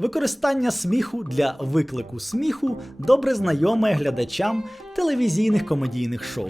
Використання сміху для виклику сміху добре знайоме глядачам телевізійних комедійних шоу.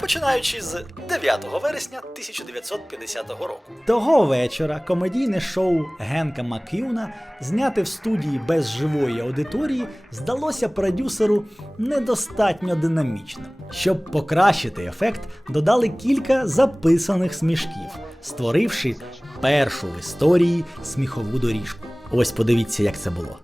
Починаючи з 9 вересня 1950 року. Того вечора комедійне шоу Генка Мак'юна, зняте в студії без живої аудиторії, здалося продюсеру недостатньо динамічним. Щоб покращити ефект, додали кілька записаних смішків, створивши першу в історії сміхову доріжку. Ось подивіться, як це було.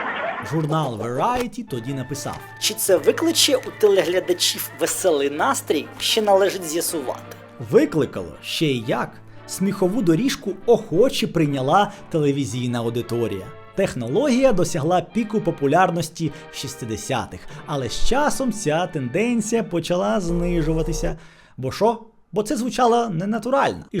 Журнал Variety тоді написав: Чи це викличе у телеглядачів веселий настрій, ще належить з'ясувати. Викликало ще й як. Сміхову доріжку охоче прийняла телевізійна аудиторія. Технологія досягла піку популярності в 60-х, але з часом ця тенденція почала знижуватися. Бо що? Бо це звучало ненатурально, і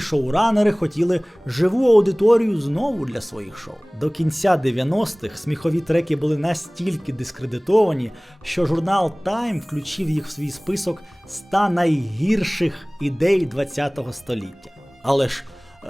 шоуранери хотіли живу аудиторію знову для своїх шоу. До кінця 90-х сміхові треки були настільки дискредитовані, що журнал Time включив їх в свій список 100 найгірших ідей 20-го століття. Але ж е,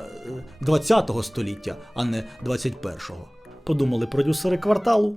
20-го століття, а не 21-го. Подумали продюсери кварталу.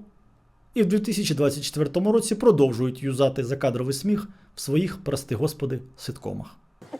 І в 2024 році продовжують юзати закадровий сміх в своїх, прости господи, ситкомах.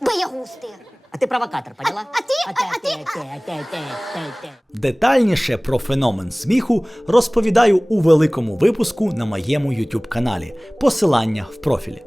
Боягуз ты. А ты провокатор, поняла? А ты, а- а ты, а ты, а ты, а ты. Детальніше про феномен сміху розповідаю у великому випуску на моєму YouTube каналі. Посилання в профілі.